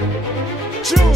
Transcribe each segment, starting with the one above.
June,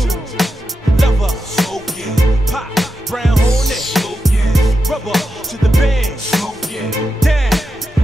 lover, smoking, pop, brown hornet, smoking, rubber to the band, smoking, damn,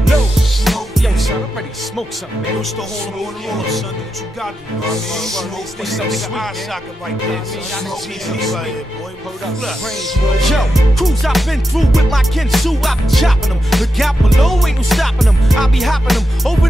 low, smoking. Yo, son, I'm ready to smoke something, man. Used to hold on the son. Do what you got to do. man. Smoke Stay with something eye socket like that, son. Smoke Smoke something easy sweet. out here, boy. Hold up, Look. brains, boy. Yo, crews I've been through with my Kensu, I be chopping them. Look out below, ain't no stopping them. I be hopping them over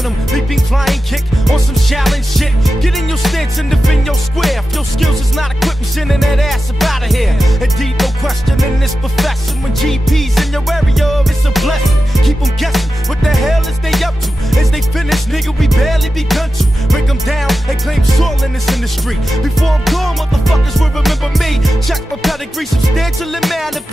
dropping them. Leaping, flying kick on some challenge shit. Get in your stance and defend your square. If your skills is not equipped, sending that ass up out of here. Indeed, no question in this profession. When GP's in your area, it's a blessing. Keep them guessing. What the hell is they up to? Finished, nigga? We barely begun to break them down. They claim soil in this industry. Before I'm gone, motherfuckers will remember me. Check my pedigree, substantial amount of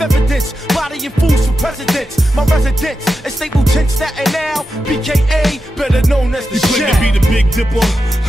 evidence. Bodying fools for presidents. My residence, estate lieutenant Staten now. BKA, better known as the You claim to be the big dipper,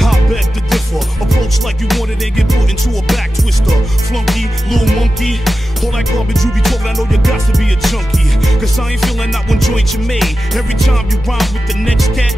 I beg to differ. Approach like you wanted and get put into a back twister. Flunky, little monkey. All that garbage you be talking, I know you got to be a junkie. Cause I ain't feeling that one joint you made. Every time you rhyme with the next cat,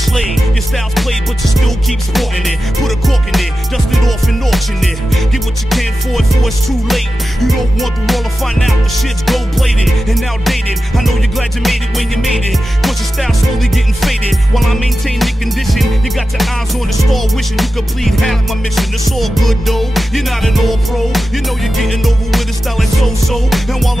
slayed. Your style's played, but you still keep sporting it. Put a cork in it, dust it off and auction it. Get what you can for it, for it's too late. You don't want the world to find out the shit's gold plated and outdated. I know you're glad you made it when you made it. Cause your style slowly getting faded. While I maintain the condition, you got your eyes on the star, wishing you complete half my mission. It's all good though. You're not an all pro. You know you're getting over with a style like so so. And while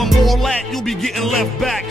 I'm all at, you'll be getting left back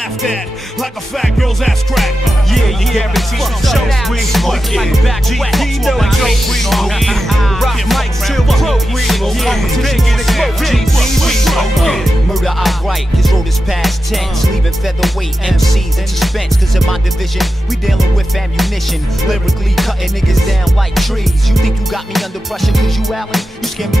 laughed at like a fat girl's ass crack. Yeah, you guarantee some shows we smoking. GP know it, we smoking. Rock mic till pro, we smoking. Big in the GP, we smoking. Murder outright, his road is past tense. Uh. Leaving featherweight MCs in suspense. Cause in my division, we dealing with ammunition. Lyrically cutting niggas down like trees. You think you got me under pressure cause you Allen? You scare me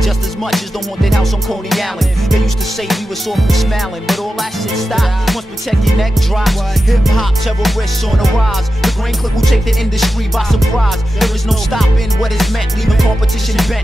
just as much as the haunted house on Coney Island. They used to say we were soft and smiling, but all that shit stopped. Once protect your neck drops. Hip hop terrorists on the rise. The grain clip will take the industry by surprise. There is no stopping what is meant, leaving competition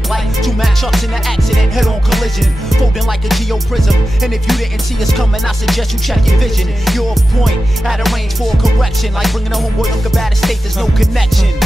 bent like two matchups in an accident, head on collision. Folding like a Geo Prizm. And if you didn't see us coming, I suggest you check your vision. You're point, at a range for a correction. Like bringing a homeboy a bad state, there's no connection.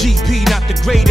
GP not the greatest,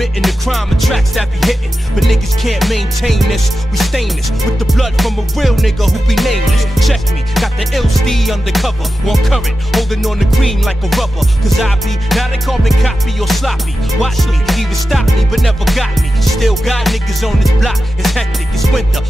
committing the crime and tracks that be hitting. But niggas can't maintain this. We stain this with the blood from a real nigga who be nameless. Check me, got the ill stee undercover, one current, holding on the green like a rubber. Cause I be not a carbon copy or sloppy. Watch me, even stop me, but never got me. Still got niggas on this block. It's hectic, it's winter.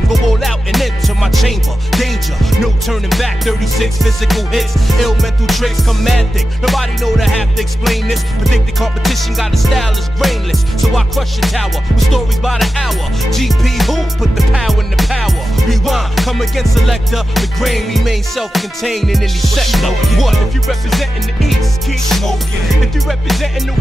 Go all out and enter my chamber. Danger, no turning back. 36 physical hits, ill mental tricks, come mad thick. Nobody know to have to explain this. Predict the competition, got a style is brainless. So I crush your tower with stories by the hour. GP who put the power in the power. Rewind, come against selector. The grain remains self-contained in any sector. What if you representing the east? Keep smoking. If you representing the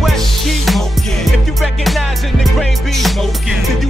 west, keep smoking. If you recognizing the grain be smoking.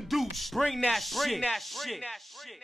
produced. Bring that Bring shit. That shit. Bring that shit.